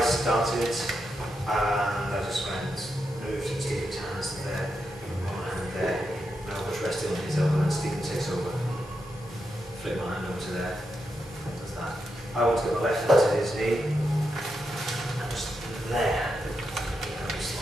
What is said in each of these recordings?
I started, and I just went, moved Steven's hands to there, hand there. Now was resting on his elbow, and Stephen takes over. Flip my hand over to there. Does that. I want to my left hand to his knee, and just there. You know, just,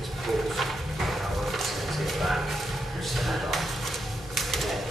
just pulls. Now I sends it back, and stand on. Net.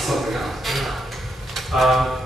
Something else. Um,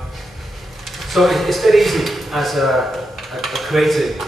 so it's very easy as a, a, a creative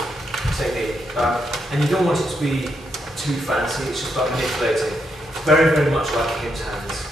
technique, uh, and you don't want it to be too fancy. It's just about manipulating. Very, very much like Kim's hands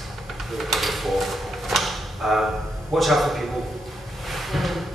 that were done before. Um, watch out for people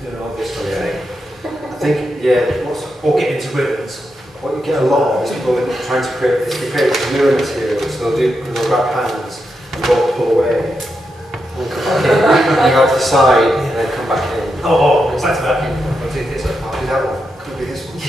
doing all this sort of thing, I think, yeah, what's, or get into rhythms. what you get a lot of is people trying to create, they create mirror material, so they'll do, they'll grab hands and both pull away. And come back in, and go to the side, and then come back in. Oh, oh, back to that. I'll do this. I'll do that one. Could be this one.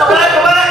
Come back, come back!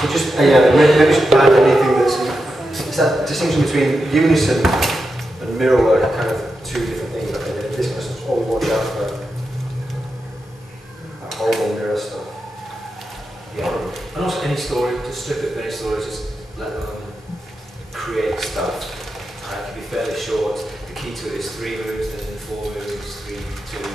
So just, uh, yeah, maybe, maybe just add anything that's, it's that distinction between unison and mirror work are kind of two different things, I think. This person's always watch out for that horrible mirror stuff. Yeah. And also any story, just strip it of any story, just let them create stuff.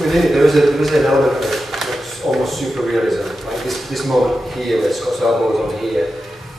Within it there is, a, there is an element of like, almost super realism. Like this, this moment here where Scott's elbow is on here,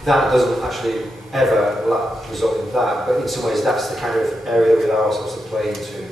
that doesn't actually ever result in that, but in some ways that's the kind of area that we allow ourselves to play into.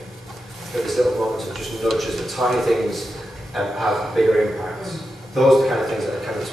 At this little moment of just nudges, the tiny things um, have bigger impacts. Those are the kind of things that are kind of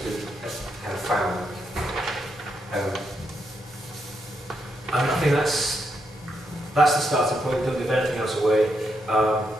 kind of found. Um, And I think that's that's the starting point. Don't give anything else away. Um,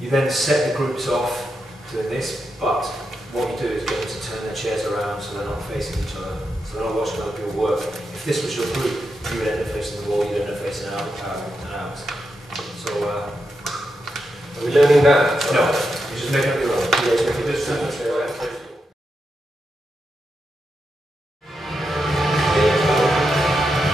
you then set the groups off doing this, but what you do is get them to turn their chairs around so they're not facing each other, so they're not watching other people work. If this was your group, you would end up facing the wall, you'd end up facing out, and out. So, uh, Are we learning that? no, you just make up your own.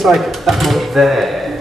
I think it's like that moment there.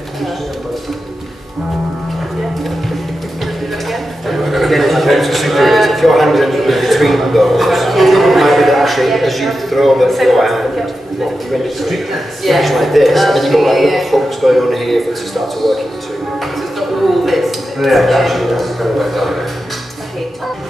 Again, it depends on super- if your hand is in between those, it might be that actually as you throw the your hand, when you switch Yeah. Um, like this, and then you've got like Yeah, yeah. little hooks going on here for it to start to work into. So it's not all this. Yeah, actually, that's kind of like that.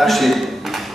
Actually,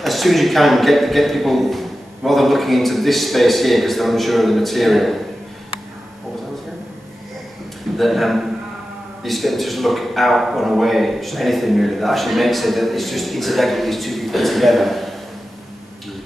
as soon as you can, get get people rather looking into this space here because they're unsure of the material. What was that again? That um, you just just look out and away, just anything really that actually makes it that it's just incidental these two people together.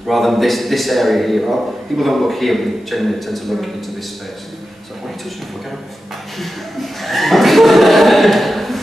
Rather than this this area here. People don't look here, but generally tend to look into this space. So why are you touching.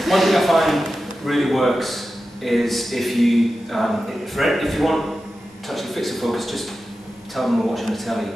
One thing I find really works is if you, um, if, if you want to actually fix a focus, just tell them we're watching the telly.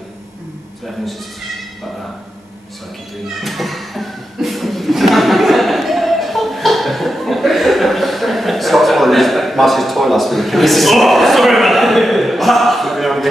So everything's just like that. So I keep doing that. Scott's pulling his Marcy's toy last week. oh, sorry about that.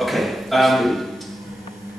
Okay. Um,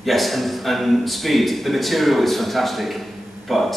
yes, and, and speed. The material is fantastic, but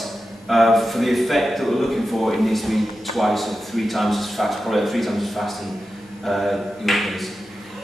uh, for the effect that we're looking for, it needs to be twice or three times as fast, probably three times as fast in uh, your case.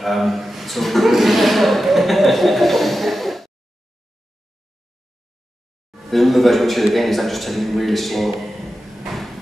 Um, so. The other version which is again is that just taking really slow.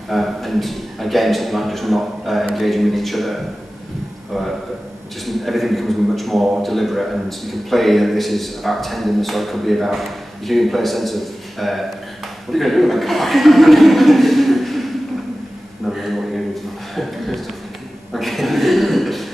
Uh, and again, something like just not uh, engaging with each other. Uh, just everything becomes much more deliberate and you can play that this is about tenderness or it could be about, you can play a sense of, uh, what are you going to do with my car? No, no, no, no, no.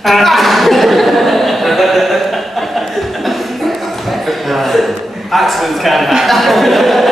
Accidents can happen.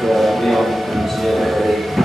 the neon comes near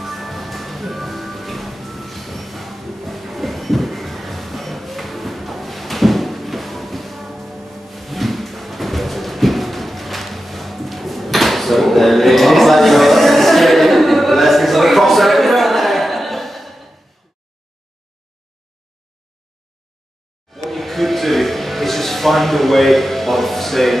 find a way of saying,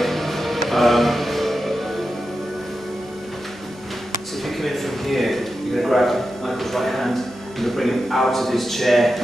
um, so if you come in from here, you're going to grab Michael's right hand, you're going to bring him out of his chair,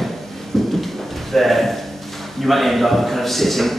there. You might end up kind of sitting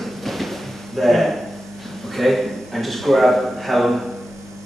there, okay? And just grab Helen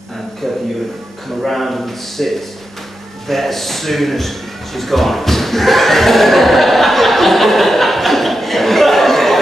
and Kirky, you're going to come around and sit there as soon as she's gone.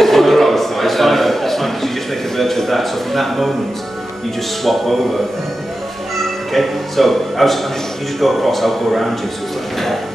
On the wrong side. That's fine, that's fine, because you just make a virtue of that. So that moment, you just swap over. Okay? So I was, I'm just, you just go across, I'll go around you. So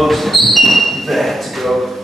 Close. There to go.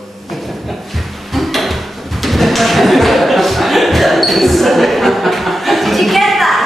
Did you get that?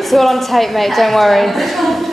It's all on tape, mate, don't worry.